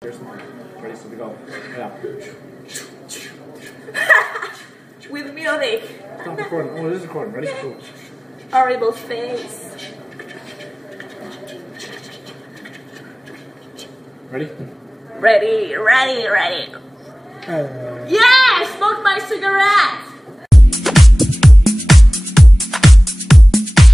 Here's one. Ready, set, go. Yeah. With music. Stop recording. Oh, it is recording. Ready, go. Horrible face. Ready? Ready, ready, ready. Uh, yeah!